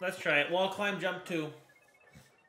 Let's try it. Wall climb, jump two.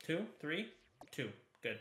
Two, three, two. Good.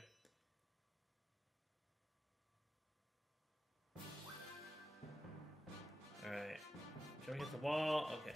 Alright. Jumping hit the wall. Okay.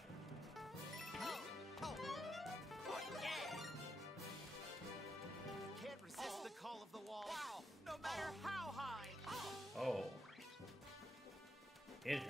Can't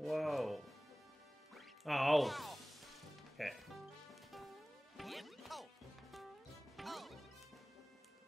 Whoa. Oh. Okay.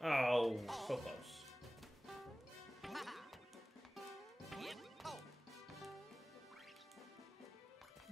Oh. So close.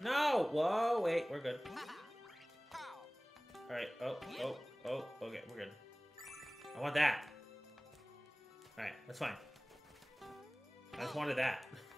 No! Whoa, wait, we're good. Alright, oh, oh, oh, okay, we're good. I want that. Alright, that's fine. I just wanted that.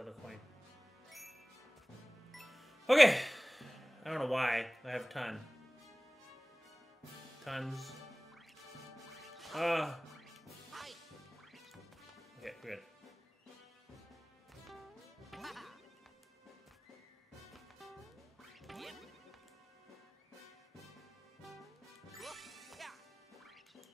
I want this other coin. Okay. I don't know why. I have a ton. Tons. Uh. Okay, good.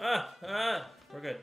Ah, ah, we're good.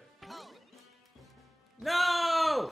No!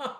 Focus.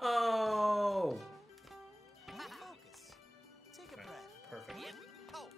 Take a Okay, breath. perfect. Oh.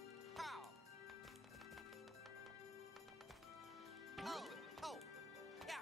Oh. Oh. Yeah.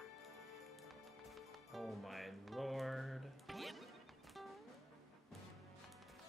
Oh my lord.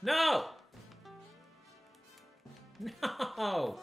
No! No!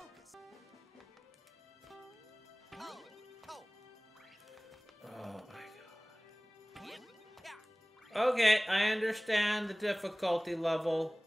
Understand the difficulty level.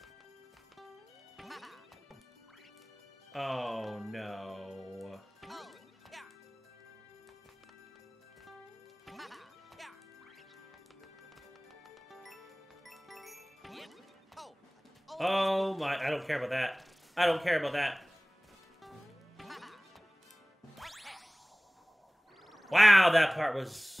Wow, that part was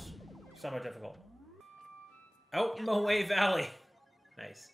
somewhat difficult. Out Moe Valley. Nice.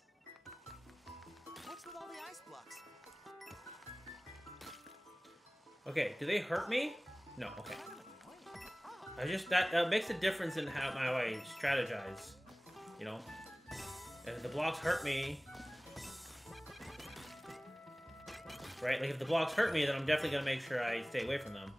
Okay, do they hurt me? No, okay. I just, that, that makes a difference in how, how I strategize. You know? If the blocks hurt me... Right? Like, if the blocks hurt me, then I'm definitely gonna make sure I stay away from them.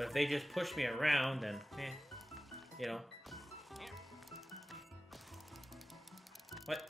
But if they just push me around, then, eh. You know? What?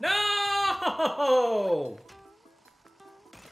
No!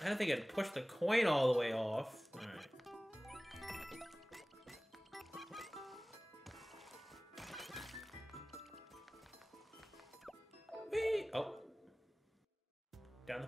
I don't think it pushed the coin all the way off.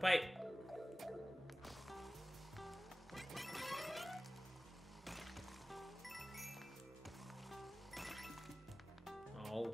Down. Oh,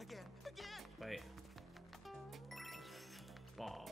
Again. Again. wait. Oh.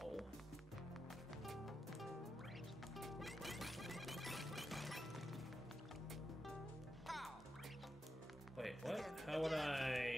Wait, what? How would I...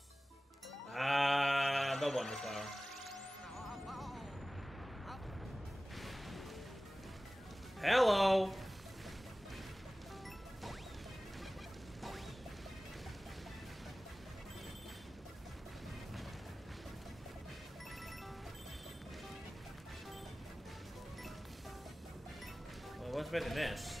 What's better than this?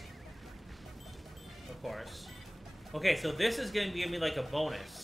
Of course. Okay, so this is going to give me like a bonus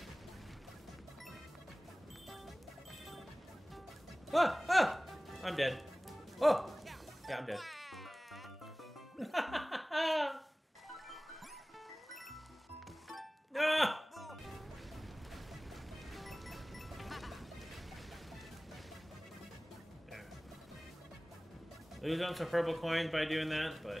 Lose on some purple coins by doing that, but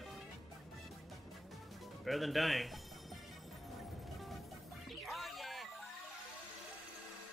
better than dying.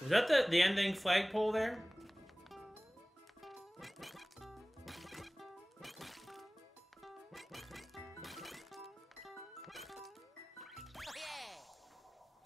Was that the, the ending flagpole there?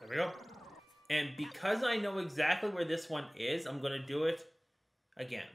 There we go. And because I know exactly where this one is, I'm gonna do it again.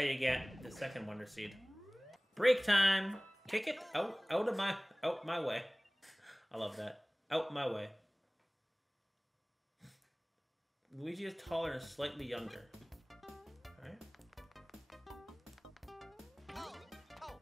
How you get the second Wonder Seed. Break time! Kick it out out of my out my way. I love that. Out my way. Luigi is taller and slightly younger. Alright. Oh. Oh.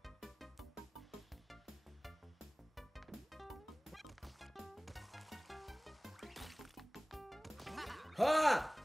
Ha!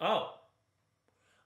Oh.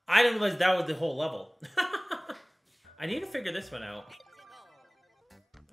I didn't realize that was the whole level. I need to figure this one out.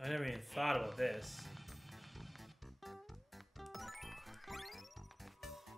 I never even thought about this.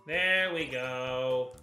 There we go.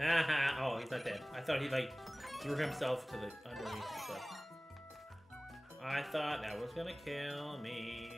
Aha. oh, he's not dead. I thought he like threw himself to the underneath. I thought that was gonna kill me.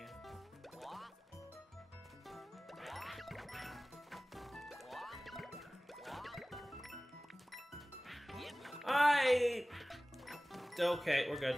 I. Okay, we're good.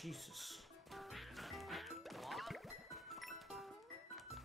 Jesus.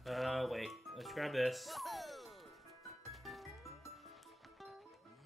Uh, wait. Let's grab this. Woohoo!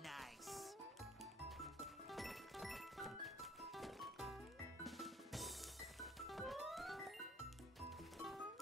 Nice.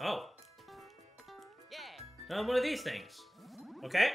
Oh, Yeah. another one of these things. Okay.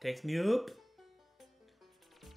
Takes me up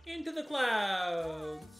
into the clouds.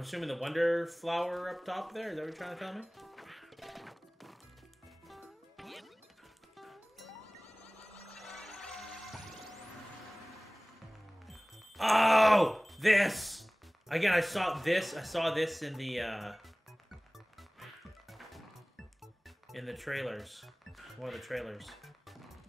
I'm assuming the wonder flower up top there. Is that what you're trying to tell me? Oh, this. Again, I saw this. I saw this in the uh, in the trailers. One of the trailers.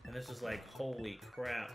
And this is like, holy crap.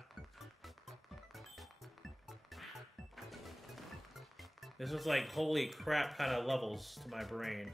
This was like holy crap kind of levels to my brain.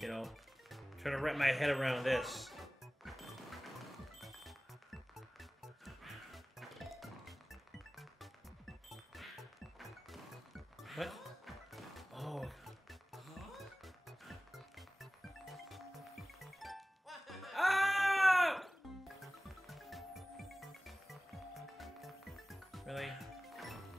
You know, trying to wrap my head around this.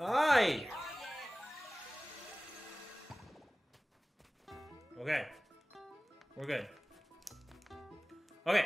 Aye! Okay. We're good. Okay.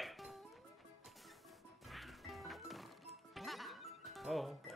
Oh, boy.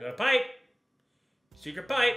Got a pipe! Secret pipe!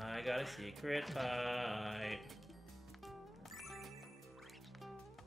I got a secret pipe.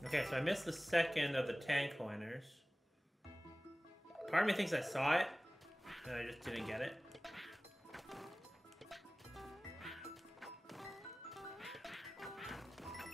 Okay, so I missed the second of the 10 coiners. Part of me thinks I saw it, and I just didn't get it.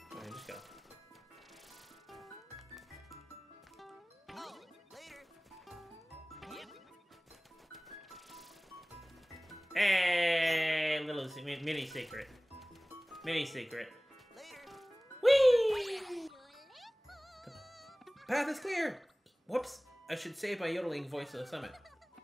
Okay, just go. Hey, little mini secret. Mini secret. Later. Whee! Path is clear! Whoops! I should save my yodeling voice to the summit.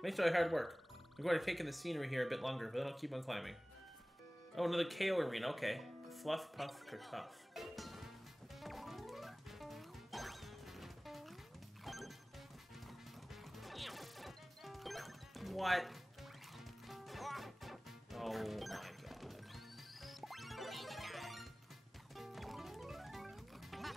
For your hard work. I'm going to take in the scenery here a bit longer, but then I'll keep on climbing. Oh, another KO arena, okay. Fluff, puff, tough. What? Oh my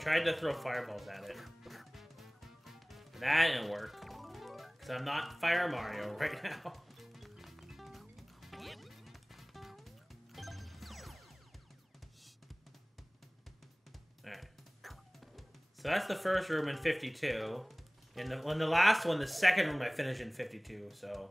tried to throw fireballs at it. That didn't work. Because I'm not Fire Mario right now. Alright. So that's the first room in 52. And the, in the last one, the second room, I finished in 52, so...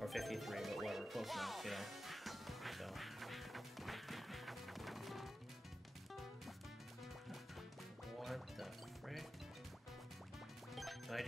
Or 53, but whatever, close enough, you know.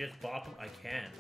Just bop him? I can.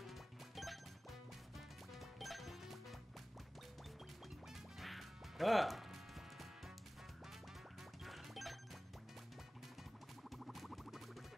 Ah!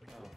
Oh.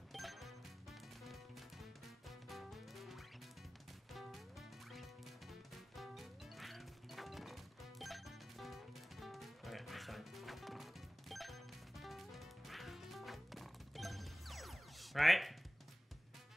Right?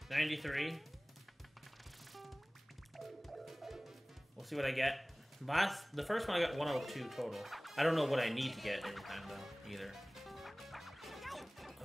93. We'll see what I get. Last, the first one I got 102 total. I don't know what I need to get every time though, either.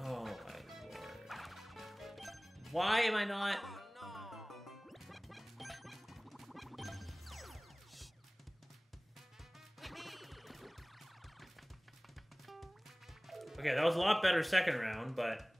Oh my lord. Why am I not? Okay, that was a lot better second round, but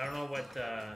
I don't know what. Uh...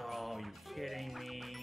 Oh, you kidding me?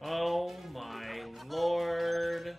Oh my lord!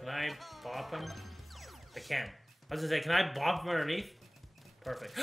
Can I bop him? I can. I was gonna say, can I bop from underneath? Perfect.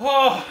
oh!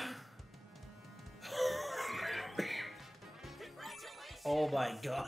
Oh my god.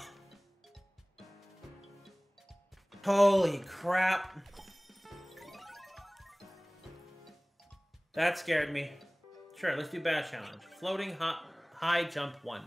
Holy crap. That scared me. Sure, let's do bad challenge. Floating high, high jump one.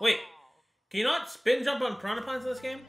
Wait. Can you not spin jump on piranha plants in this game?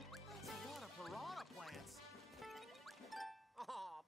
Oh,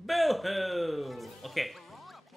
boo-hoo. Okay,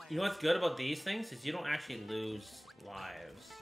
you know what's good about these things is you don't actually lose lives.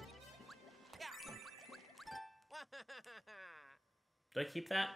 Do I keep that?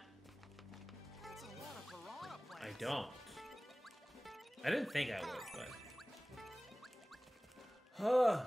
I don't. I didn't think I would, but. Huh.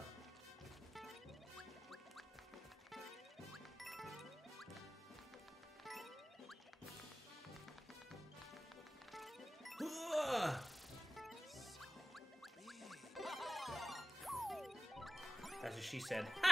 That's what she said.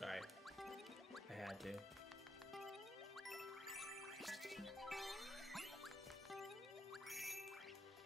Sorry. I had to.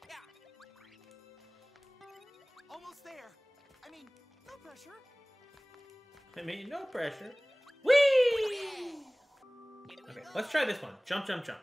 Yeah. Almost there. I mean, no pressure. I mean, no pressure. Whee! Okay, let's try this one. Jump, jump, jump.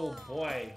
Oh boy.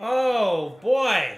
Oh boy.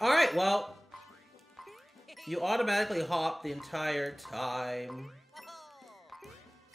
It. All right, well, you automatically hop the entire time.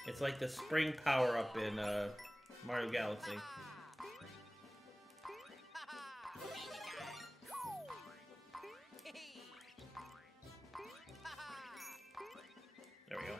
It's like the spring power up in uh, Mario Galaxy. There we go.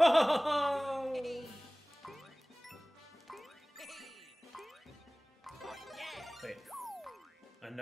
Wait,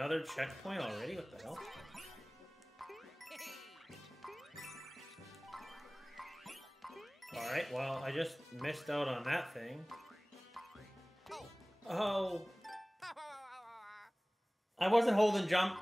another checkpoint already? What the hell? Alright, well, I just missed out on that thing. Oh, I wasn't holding jump.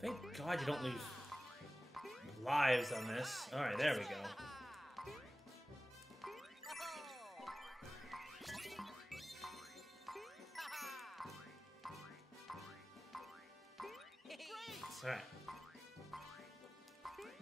Thank God you don't lose lives on this. Alright, there we go.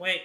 Wait.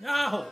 No!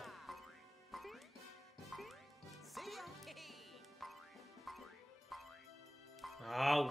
Oh,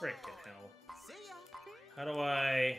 frickin' hell. How do I...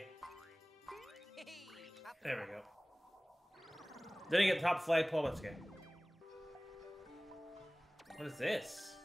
There we go. Didn't get top flagpole, let's get. What is this?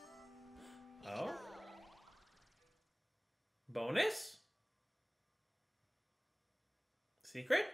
Oh? Bonus? Secret?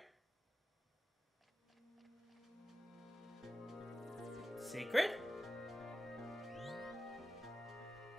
Secret?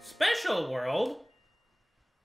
Special world?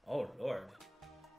Oh lord.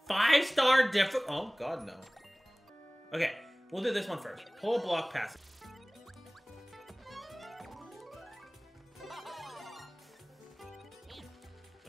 Five star different. Oh god, no. Okay, we'll do this one first. Pull a block pass.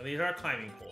These are climbing poles.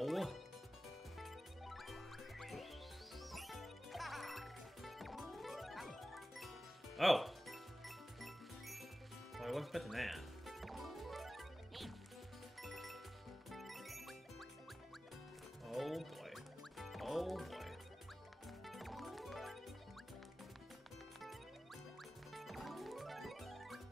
Oh. Well, I wasn't expecting that.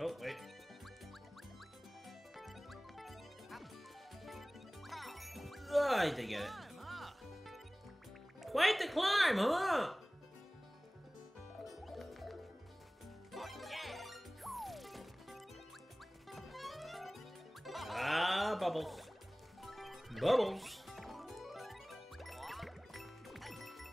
Oh, wait. Oh, I did get it. Quite the climb, huh?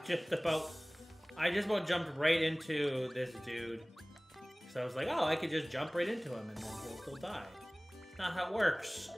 just about... I just about jumped right into this dude. So I was like, oh, I could just jump right into him and then he'll still die. It's not how it works.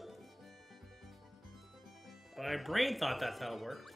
But my brain thought that's how it worked.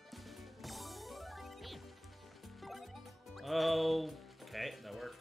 Oh, okay, that worked.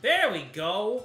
There we go!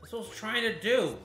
That's what I was trying to do.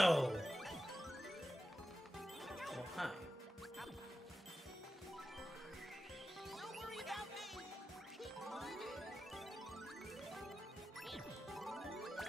Oh, hi.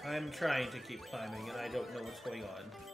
I'm trying to keep climbing and I don't know what's going on.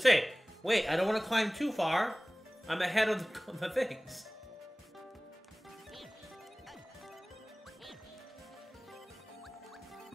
Say, wait, I don't want to climb too far. I'm ahead of the, the things.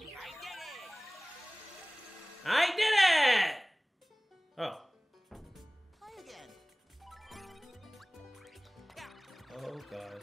I did it. I did it! Oh. Try again. Oh god.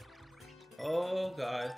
Oh god.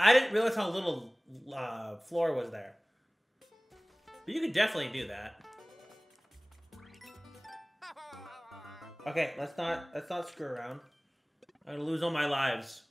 I didn't realize how little uh, floor was there. But you could definitely do that. Okay, let's not let's not screw around. I'm gonna lose all my lives.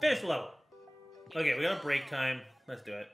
Finish level. Okay, we got a break time. Let's do it.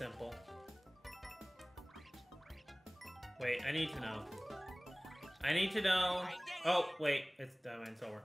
Simple. Wait, I need to know. I need to know. Oh, wait, it's uh, it's over.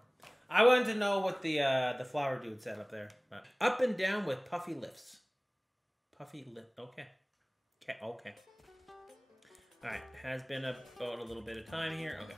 I wanted to know what the uh, the flower dude said up there. Uh, up and down with puffy lifts. Puffy lip. Okay. Okay. Okay. All right. Has been about a little bit of time here. Okay.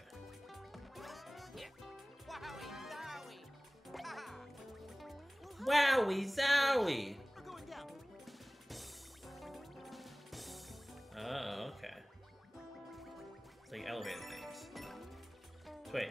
Wowie zowie! Things. So wait.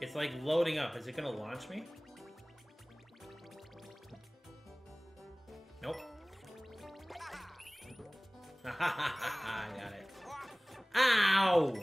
It's like loading up. Is it gonna launch me? Nope. I got it. Ow!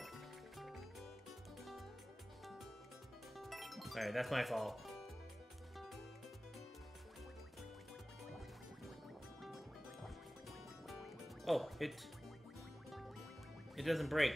Alright, that's my fault. Oh, it... Doesn't break.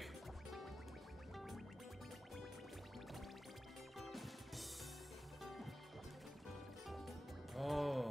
Oh.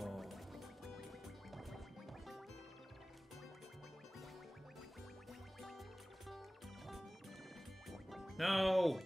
No!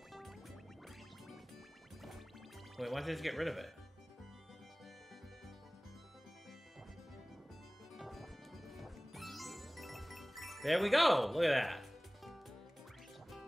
Wait, why you just get rid of it? There we go! Look at that.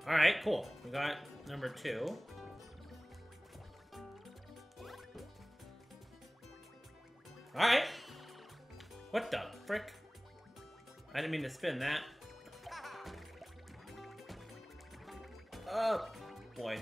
Alright, cool. We got number two. Alright. What the frick? I didn't mean to spin that. Oh, boy.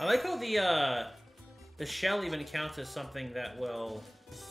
I like how the, uh, the shell even counts as something that will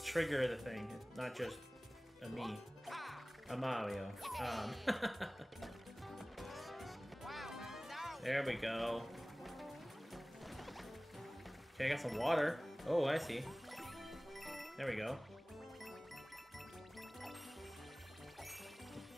trigger the thing, not just a me. A Mario. Um, there we go. Okay, I got some water. Oh, I see. There we go.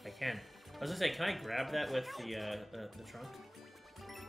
I can. I was gonna say, can I grab that with the, uh, the, the trunk?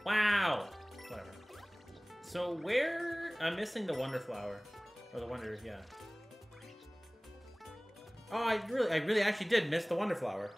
Wow! Whatever. So where... I'm missing the Wonder Flower. Or the Wonder, yeah. Oh, I really, I really actually did miss the Wonder Flower.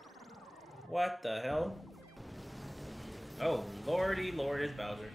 What the hell? Oh, lordy lord is Bowser.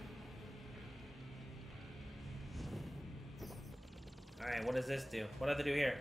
Alright, what does this do? What do I have to do here?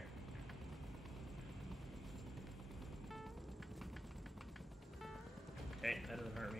Okay, that doesn't hurt me.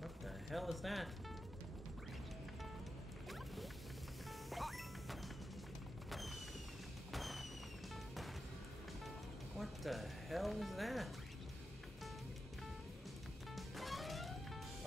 What the hell is that?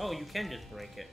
Oh, you can just break it.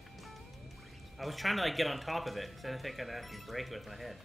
I was trying to like get on top of it, because I didn't think I'd actually break it with my head.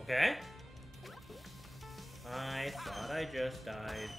Okay. I thought I just died.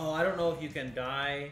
Oh! I don't know if you can die.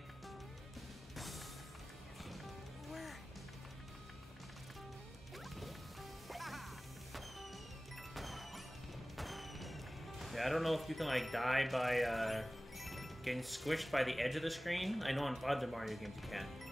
Yeah, I don't know if you can like die by uh, getting squished by the edge of the screen. I know on other Mario games you can.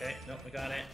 Okay, nope, we got it.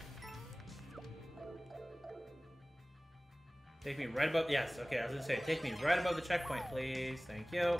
Take me right above, yes, okay, I was gonna say, take me right above the checkpoint, please. Thank you.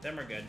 Then we're good.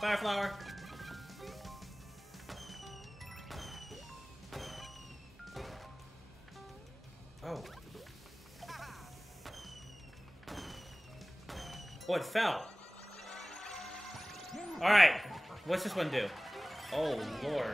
Fire flower. Oh. Oh, it fell. Alright, what's this one do? Oh, lord.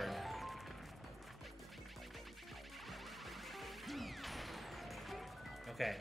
Okay.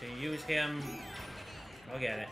So you use him. I'll get it.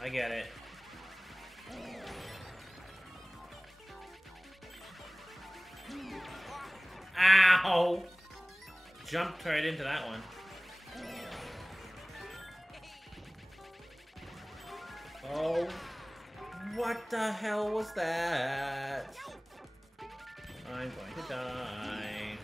I get it. Ow! Jumped right into that one. What the hell was that? I'm going to die.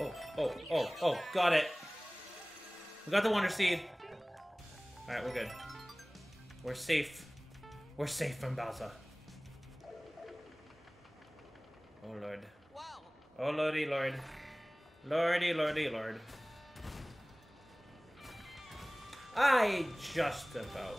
Oh, oh, oh, oh, got it. We got the Wonder Seed. Alright, we're good. We're safe. We're safe from Bowser. Oh lord. Oh lordy lord. Lordy lordy lord. I just about.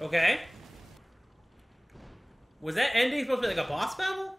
Okay. Was that ending supposed to be like a boss battle?